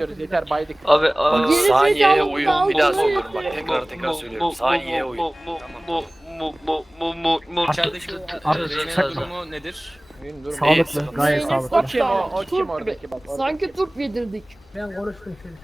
diyoruz yeter baydık. Abi aa, Geri Saniyeye zekalı uyun. bunu Bir daha aldı. söylüyorum bak. Tekrar tekrar söylüyorum. Saniyeye uyun. mu mu mu mu mu mu Artık Reymen'in çıkart. durumu nedir? Oyun durma. Sağlıklı, İyi, gayet O sağlıklı. sıkıntı kim o? O kim Turp oradaki bak. oradaki. Sanki turp yedirdik. Ben konuştum şimdi.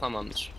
Tamamdır.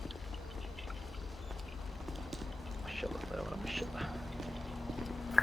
Maşallah var maşallah.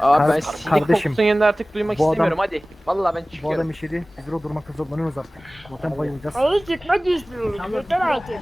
Aa ben Kar- silik kardeşim, kokusunun yanında artık duymak bu adam- istemiyorum hadi. Vallahi ben Bu çıkıyorum. adam işedi. Biz burada durmakta zorlanıyoruz artık. Zaten bayılacağız. Abi çıkmak istiyorum. Yeter artık.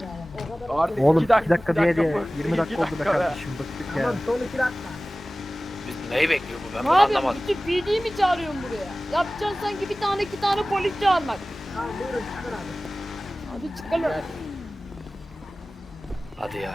Artık Oğlum iki 2 dakika diye diye bu. 20 dakika İki oldu be be. kardeşim. Bıktık ya. Tamam son iki dakika. Biz neyi bekliyor bu? Ben şey bunu Ne yapıyorsun? anlamadım. Bütün PD mi çağırıyorsun buraya? Yapacaksın sanki bir tane iki tane polis çağırmak. Tamam buyurun çıkın abi. Hadi çıkalım. Hadi ya.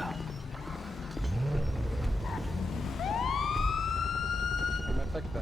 Kemer tak da.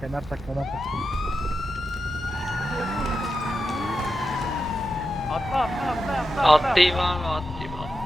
Kemer tak kemer tak. Atla atla atla atla. atla. Atlayayım abi atlayayım abi.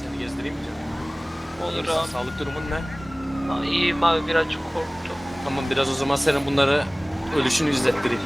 Seni gezdireyim mi canım? Olur abi. Sağlık durumun ne? Aa, İyiyim abi birazcık korktum. Tamam biraz o zaman senin bunları ölüşünü izlettireyim.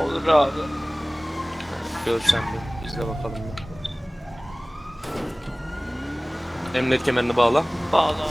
Olur abi. Görsen bir. İzle bakalım bir. Emniyet kemerini bağla. Bağla.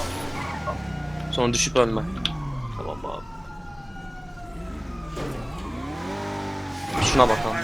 Sonra düşüp ölme. Tamam abi. Şuna bakalım.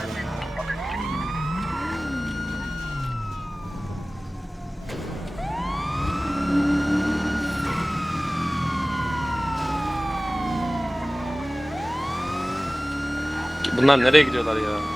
Bunlar nereye gidiyorlar ya?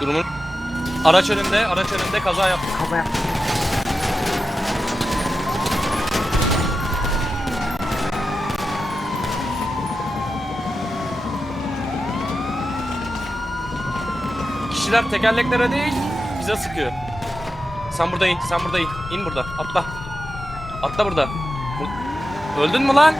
Durumun Araç önünde, araç önünde kaza yaptı. Kaza yap. Kişiler tekerleklere değil, bize sıkıyor. Sen burada in, sen burada in. İn burada, atla. Atla burada. Bu- Öldün mü lan?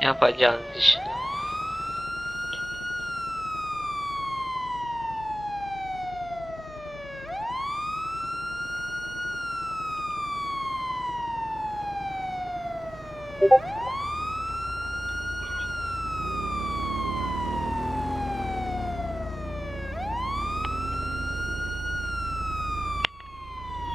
É, rapaziada, deixa...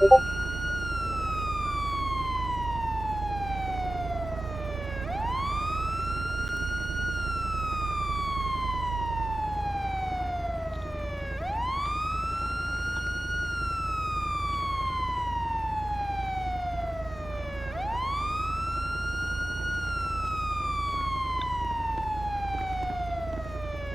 Thank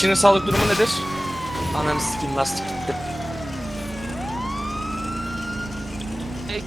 Kişinin sağlık durumu nedir? Ananı sikeyim lastik gitti. Ek.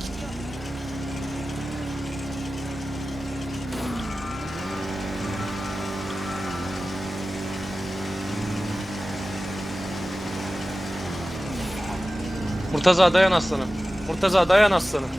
Murtaza dayan aslanım. Murtaza dayan aslanım.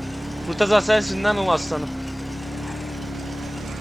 Murtaza sensin değil mi aslanım?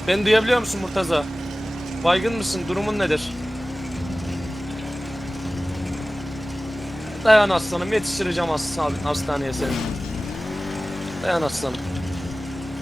Beni duyabiliyor musun Murtaza? Baygın mısın? Durumun nedir? Dayan aslanım yetiştireceğim aslan, hastaneye seni. Dayan aslanım.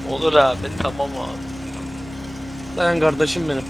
Olur abi tamam abi. Dayan kardeşim benim.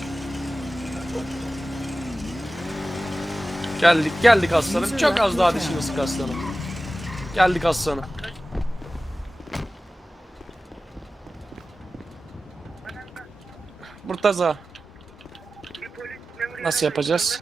Geldik geldik aslanım. Çok az daha dişini sık aslanım. Geldik aslanım. Murtaza. Nasıl yapacağız?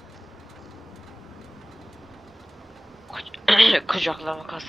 Kucaklama kas.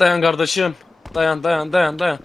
Dayan kardeşim. Dayan dayan dayan dayan.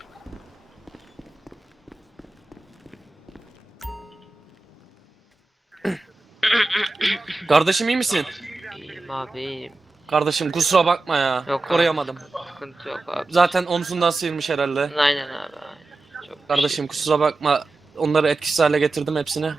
kardeşim iyi misin? Abi iyiyim. Kardeşim kusura bakma ya. Yok abi. Koruyamadım. Sıkıntı yok abi. Zaten omzundan sıyırmış herhalde. Aynen abi aynen. Çok Kardeşim kusura bakma. Onları etkisiz hale getirdim hepsini.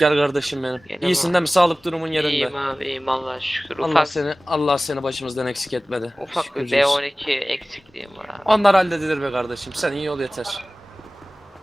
Gel kardeşim benim. Gelemem. İyisin değil mi? Sağlık durumun şey. yerinde. İyiyim abi iyiyim Allah'a şükür. Allah Ufak, seni Allah seni başımızdan eksik etmedi. ufak bir Şükür olsun. B12 eksikliğim var abi. Onlar halledilir be kardeşim. Sen iyi ol yeter.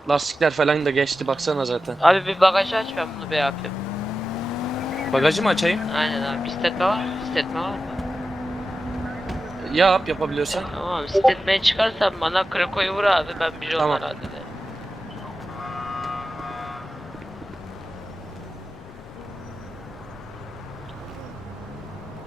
Lastikler falan da geçti baksana zaten. Abi bir bagajı aç ben bunu bir yapayım. Bagajı mı açayım? Aynen abi. Bistetme var mı? Bistetme var mı? Yap yapabiliyorsan. Tamam bistetmeye çıkarsan bana krakoyu vur abi ben bir Tamam. tamam. hallederim.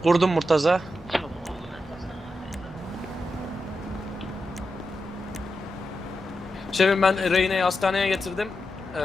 Kurdum Murtaza. Tamam. Şefim ben Reyne'yi hastaneye getirdim. Ee,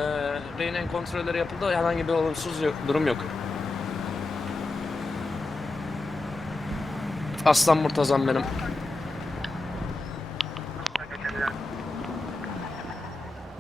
Reyne'nin kontrolleri yapıldı. Herhangi bir olumsuz yok, durum yok. Aslan Murtazam benim.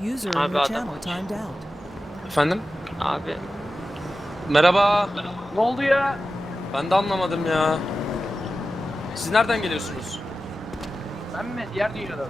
User Abi in your adam channel aç. timed out. Efendim? Abi Merhaba. Ne oldu ya? Ben de anlamadım ya. Siz nereden geliyorsunuz? Ben mi? Diğer dünyada.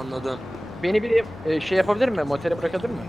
Anladım. Beni bir e, şey yapabilir mi? Motere bırakabilir mi?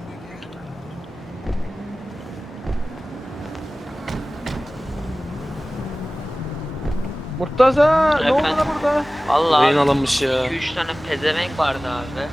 Murtaza ne oldu Efendim? lan burada? vallahi Rehin alınmış ya. 2-3 tane pezevenk vardı abi.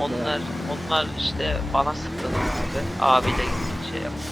Onlar onlar işte bana sıktılar abi. Abi de şey yaptı.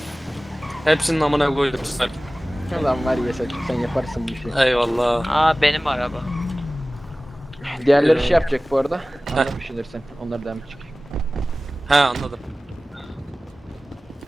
Hepsinin amına koydum. Lan var ya sen, sen yaparsın bu işi. Eyvallah. Aa benim araba. Diğerleri şey yapacak bu arada. Anlamışsındır sen. Onlar devam edecek. He anladım.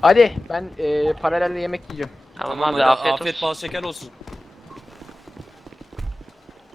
Hadi ben e, paralelde yemek yiyeceğim. Tamam, Tamam abi hadi, afiyet, afiyet olsun. bal şeker olsun.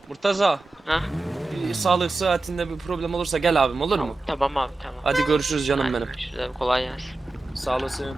Murtaza, Ha? sağlık saatinde bir problem olursa gel abim olur mu? Tamam abi tamam. Hadi görüşürüz canım Hadi benim. görüşürüz abi, kolay gelsin. Sağ olasın.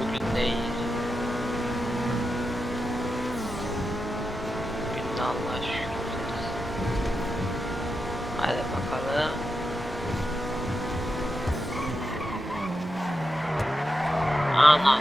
Bugün ne iyi. Bugün de Allah'a şükür ederiz. Hadi bakalım. Anan.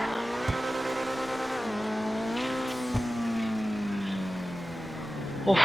Of.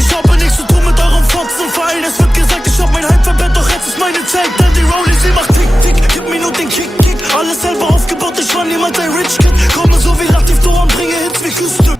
İch habe nichts zu tun mit eurem Fotzenverein. Es wird gesagt, ich hab mein Hype verbannt, doch jetzt ist meine Zeit. Denn die Rolling, sie macht tick, tick. Gib mir nur den Kick, Kick. Alles selber aufgebaut, ich war niemals ein Rich Kid. Komme so wie Latif Doran, bringe Hits wie Küste.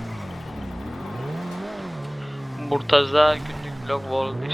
Murtaza günlük vlog olmuş.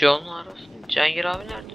John arasın. Cihangir abi nerede?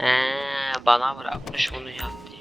Eee bana bırakmış bunu yap diye.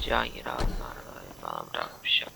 Cihangir abi bana bırakmış yap.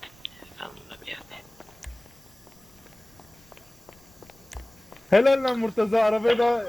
Ben bunu bir yapayım. Helal lan Murtaza arabayı da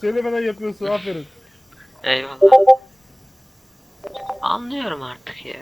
söylemeden yapıyorsun aferin. Eyvallah. Anlıyorum artık ya.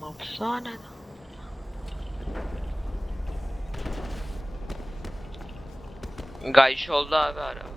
Mapsane. Gayış oldu abi araba.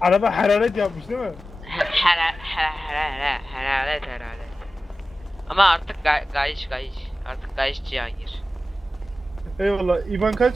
Araba hararet yapmış değil mi? Helal helal helal helal Ama artık gay gayış gayış. Artık gayış Cihangir. Eyvallah. İban kaç?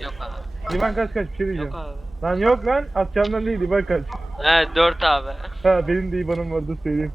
Yok abi. İban kaç kaç bir şey diyeceğim. Yok abi. Lan yok lan atacağımdan değil İban kaç. He 4 abi. Ha benim de İban'ım vardı söyleyeyim.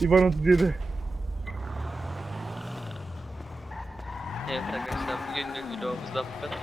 İban 37. Evet arkadaşlar bugünlük videomuzda bu kadar.